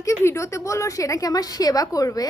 কালকে ভিডিওতে বলল সে নাকি আমার সেবা করবে।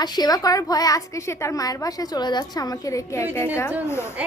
আর সেবা করার ভয়ে আজকে সে তার মায়ের বাসায় চলে যাচ্ছে আমাকে রেখে একা একা।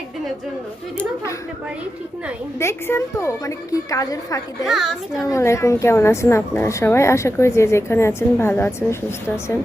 একদিনের জন্য। দুই দিনও থাকতে পারি ঠিক নাই। দেখছেন তো মানে কি কাজের ফাঁকি দেয়। না আসসালামু আলাইকুম কেমন আছেন আপনারা সবাই? আশা করি যে যেখানে আছেন ভালো আছেন সুস্থ আছেন।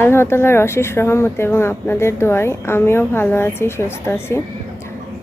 আল্লাহ তালার অশেষ রহমত এবং আপনাদের দোয়ায় আমিও ভালো আছি সুস্থ আছি।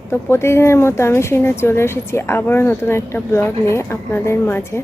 তো প্রতিদিনের মতো আমি সেখানে চলে এসেছি আবারও নতুন একটা ব্লগ নিয়ে আপনাদের মাঝে।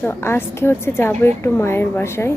তো আজকে হচ্ছে যাব একটু মায়ের বাসায়।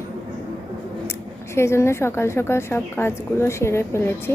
সেই জন্য সকাল সকাল সব কাজগুলো সেরে ফেলেছি।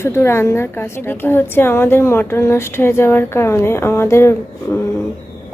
শুধু রান্নার কাজ এদিকে হচ্ছে আমাদের মটর নষ্ট হয়ে যাওয়ার কারণে আমাদের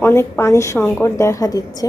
অনেক পানির সংকট দেখা দিচ্ছে।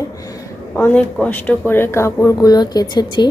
অনেক কষ্ট করে কাপড়গুলো কেচেছি।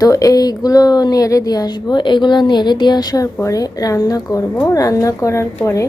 তো এইগুলো নেড়ে দিয়ে আসব। এগুলো নেড়ে দিয়ে আসার পরে রান্না করব। রান্না করার পরে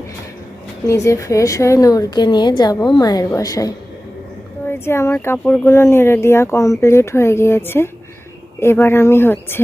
নিজে ফ্রেশ হয়ে নূরকে নিয়ে যাব মায়ের বাসায়। এই যে আমার কাপড়গুলো নেড়ে দেওয়া কমপ্লিট হয়ে গিয়েছে। এবার আমি হচ্ছে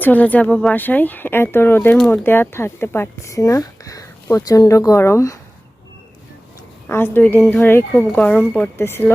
চলে যাব বাসায়। এত রোদের মধ্যে আর থাকতে পারছি না। প্রচণ্ড গরম। আজ দুই দিন ধরেই খুব গরম পড়তেছিল।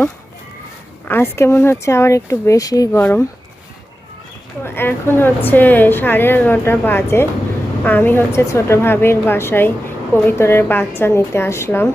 আজ কেমন হচ্ছে? আবার একটু বেশি গরম। তো এখন হচ্ছে সাড়ে এগারোটা বাজে। আমি হচ্ছে ছোট ভাবির বাসায় কবিতরের বাচ্চা নিতে আসলাম।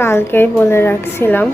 কালকেই বলে রাখছিলাম।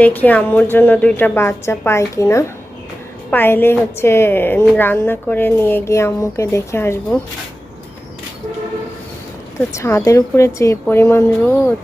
দেখি আম্মুর জন্য দুইটা বাচ্চা পাই কিনা। পাইলে হচ্ছে রান্না করে নিয়ে গিয়ে আম্মুকে দেখে আসব। তো ছাদের উপরে যে পরিমাণ রোদ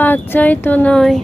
বাচ্চাই তো নয়।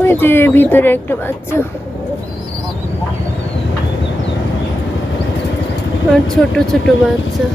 ওই যে ভিতরে একটা বাচ্চা। আর ছোট ছোট বাচ্চা।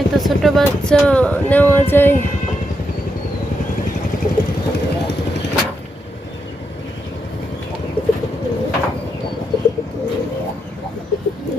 এত ছোট বাচ্চা নেওয়া যায়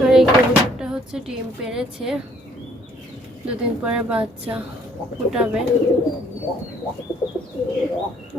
আর এই কবুতরটা হচ্ছে ডিম পেড়েছে দুদিন পরে বাচ্চা ফুটাবে।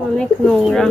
অনেক নোংরা।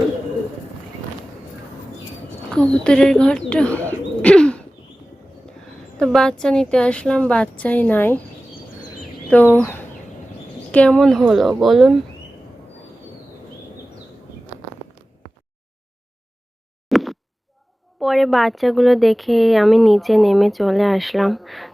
কবুতরের ঘরটা। তো বাচ্চা নিতে আসলাম, বাচ্চাই নাই। তো কেমন হলো বলুন? পরে বাচ্চাগুলো দেখে আমি নিচে নেমে চলে আসলাম।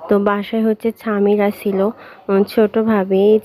তো বাসায় হচ্ছে ছামিরা ছিল ছোট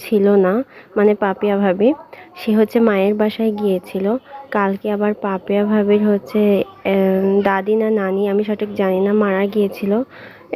ছিল না মানে পাপিয়া ভাবি। সে হচ্ছে মায়ের বাসায় গিয়েছিল। কালকে আবার পাপিয়া ভাবির হচ্ছে দাদি না নানি, আমি সঠিক জানি না, মারা গিয়েছিল।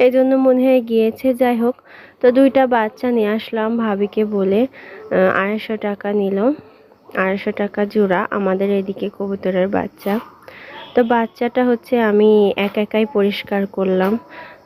এই জন্য মনে হয় গিয়েছে, যাই হোক। তো দুইটা বাচ্চা নিয়ে আসলাম ভাবিকে বলে আড়াইশো টাকা নিল। আড়াইশো টাকা জোড়া, আমাদের এদিকে কবুতরের বাচ্চা। তো বাচ্চাটা হচ্ছে আমি এক একাই পরিষ্কার করলাম।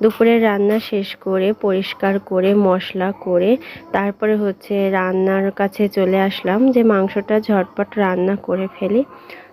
দুপুরে রান্না শেষ করে পরিষ্কার করে, মশলা করে তারপরে হচ্ছে রান্নার কাছে চলে আসলাম যে মাংসটা ঝটপট রান্না করে ফেলি।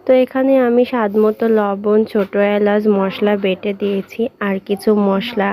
তো এখানে আমি স্বাদ মতো লবণ, ছোটো এলাচ, মশলা বেটে দিয়েছি আর কিছু মশলা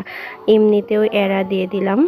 এমনিতেও এড়া দিয়ে দিলাম।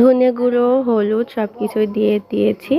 ধনে গুঁড়ো, হলুদ সব কিছুই দিয়ে দিয়েছি।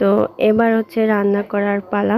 তো এবার হচ্ছে রান্না করার পালা।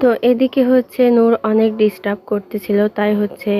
তো এদিকে হচ্ছে নূর অনেক ডিস্টার্ব করতেছিল, তাই হচ্ছে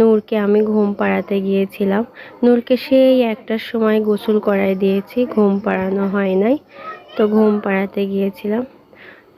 নূরকে আমি ঘুম পাড়াতে গিয়েছিলাম। নূরকে সেই একটার সময় গোসল করাই দিয়েছি, ঘুম পাড়ানো হয় নাই, তো ঘুম পাড়াতে গিয়েছিলাম।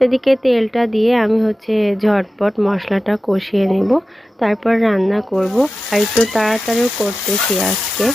এদিকে তেলটা দিয়ে আমি হচ্ছে ঝটপট মশলাটা কষিয়ে নেব, তারপর রান্না করব, আর একটু তাড়াতাড়িও করতেছি আজকে।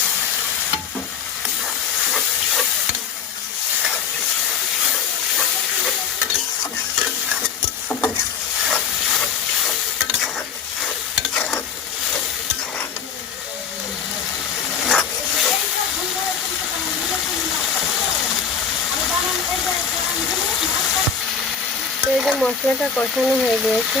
মশলাটা কষানো হয়ে গিয়েছে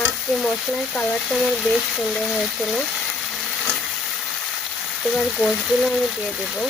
আজকে মশলার কালারটা আমার বেশ সুন্দর হয়েছিল এবার গোশগুলো আমি দিয়ে দেবো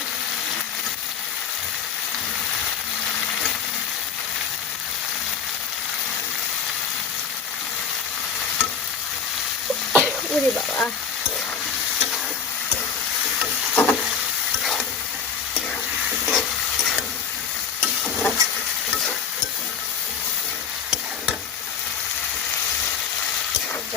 বাবা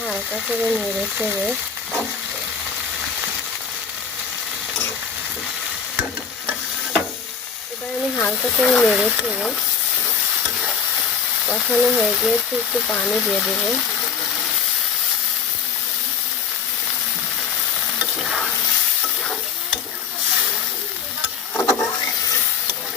হালকা করে নেড়ে চেড়ে। এবার আমি হালকা করে নেড়ে চেড়ে। কষানো হয়ে গিয়েছে, একটু পানি দিয়ে দেবো।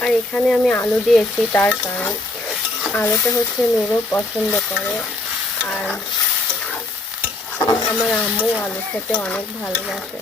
আর এখানে আমি আলু দিয়েছি তার কারণ আলুটা হচ্ছে নুরো পছন্দ করে। আর আমার আম্মু আলু খেতে অনেক ভালোবাসে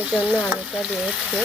এই জন্য আলুটা দিয়েছি।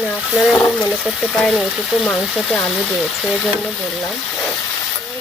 না আপনারা এবার মনে করতে পারেন এইটুকু মাংসতে আলু দিয়েছে এই জন্য বললাম।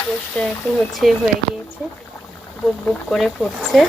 গোষ্ঠটা এখন হচ্ছে হয়ে গিয়েছে বুক বুক করে ফুটছে।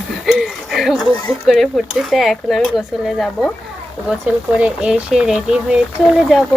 বুক বুক করে ফুটতেছে এখন আমি গোসলে যাব। গোসল করে এসে রেডি হয়ে চলে যাব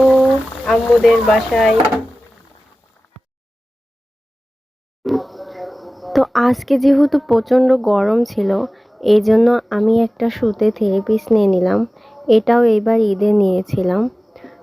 আম্মুদের বাসায়। তো আজকে যেহেতু প্রচণ্ড গরম ছিল, এই জন্য আমি একটা সুতে থেরাপিস নিয়ে নিলাম। এটাও এইবার ঈদে নিয়েছিলাম।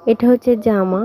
এটা হচ্ছে জামা।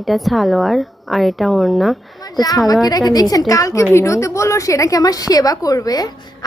এটা সালোয়ার আর এটা ওড়না। তো সালোয়ারটা দেখছেন কালকে ভিডিওতে বলল সে নাকি আমার সেবা করবে।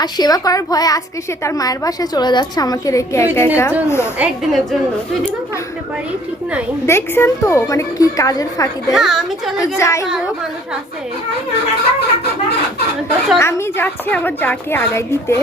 আর সেবা করার ভয়ে আজকে সে তার মায়ের বাসায় চলে যাচ্ছে আমাকে রেখে একা দিনের একা। জন্য একদিনের জন্য। দুই দিনও থাকতে পারি ঠিক নাই। দেখছেন তো মানে কি কাজের ফাঁকি দেয়। না আমি চলে গেলে যাই হোক। মানুষ আছে। তো চল। আমি যাচ্ছি আমার যাকে আগাই দিতে।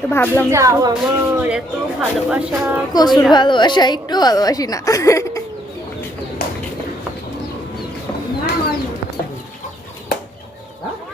তো ভাবলাম যাও আমার এত ভালোবাসা। কসুর ভালোবাসা একটু ভালোবাসি না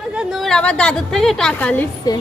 আচ্ছা, নূর আবার দাদুর থেকে টাকা নিচ্ছে।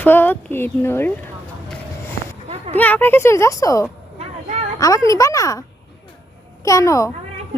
ফকির নূর। তুমি আমার কাছে চলে যাচ্ছ? আমাকে নিবা না? কেন?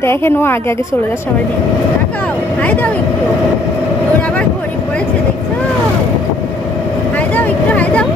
দেখেন ও আগে আগে চলে যাচ্ছে আমার দিকে। টাকাও হাই দাও একটু। নূর আবার ঘড়ি পড়েছে দেখছ? হাই দাও একটু হাই দাও।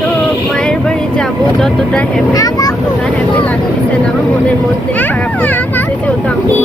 তো মায়ের বাড়ি যাব যতটা হ্যাপি ততটা হ্যাপি লাগতেছে না মনের মধ্যে খারাপ যেহেতু আম্মু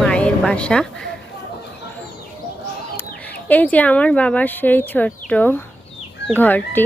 মায়ের বাসা। এই যে আমার বাবার সেই ছোট্ট ঘরটি।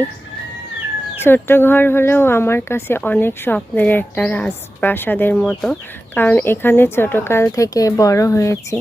ছোট্ট ঘর হলেও আমার কাছে অনেক স্বপ্নের একটা রাজপ্রাসাদের মতো কারণ এখানে ছোটকাল থেকে বড় হয়েছি।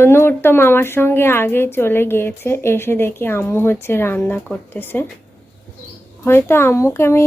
তো নূর তো মামার সঙ্গে আগেই চলে গিয়েছে, এসে দেখি আম্মু হচ্ছে রান্না করতেছে। হয়তো আম্মুকে আমি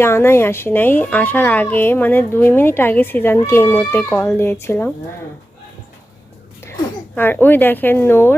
জানাই আসি নাই, আসার আগে মানে দুই মিনিট আগে সিজানকে এই মুহূর্তে কল দিয়েছিলাম। আর ওই দেখেন নূর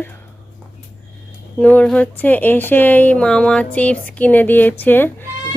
নূর হচ্ছে এসেই মামা চিপস কিনে দিয়েছে,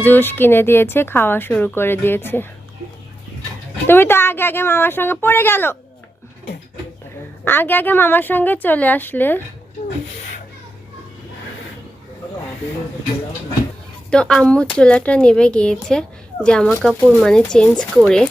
জুস কিনে দিয়েছে, খাওয়া শুরু করে দিয়েছে। তুমি তো আগে আগে মামার সঙ্গে পড়ে গেল। আগে আগে মামার সঙ্গে চলে আসলে। তো আম্মুর চোলাটা নেবে গিয়েছে, জামা কাপড় মানে চেঞ্জ করে।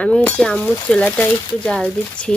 আমি হচ্ছে আম্মুর চুলাটা একটু জাল দিচ্ছি।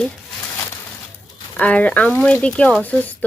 আর আম্মু এদিকে অসুস্থ,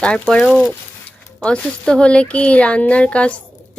তারপরেও অসুস্থ হলে কি রান্নার কাজ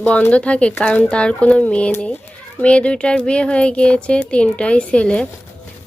বন্ধ থাকে? কারণ তার কোনো মেয়ে নেই। মেয়ে দুইটার বিয়ে হয়ে গিয়েছে, তিনটাই ছেলে।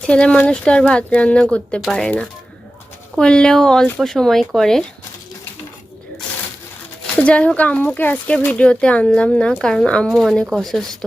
ছেলে মানুষ তো আর ভাত রান্না করতে পারে না। করলেও অল্প সময় করে। তো যাই হোক, আম্মুকে আজকে ভিডিওতে আনলাম না, কারণ আম্মু অনেক অসুস্থ।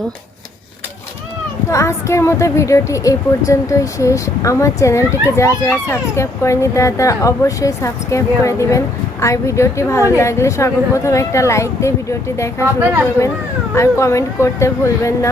তো আজকের মতো ভিডিওটি এই পর্যন্তই শেষ। আমার চ্যানেলটিকে যারা যারা সাবস্ক্রাইব করেনি, তারা তারা অবশ্যই সাবস্ক্রাইব করে দিবেন। আর ভিডিওটি ভালো লাগলে সর্বপ্রথম একটা লাইক দিয়ে ভিডিওটি দেখা শুরু করবেন। আর কমেন্ট করতে ভুলবেন না।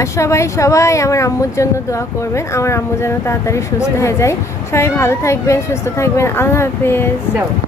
আর সবাই সবাই আমার আম্মুর জন্য দোয়া করবেন। আমার আম্মু যেন তাড়াতাড়ি সুস্থ হয়ে যায়। সবাই ভালো থাকবেন সুস্থ থাকবেন। আল্লাহ হাফেজ।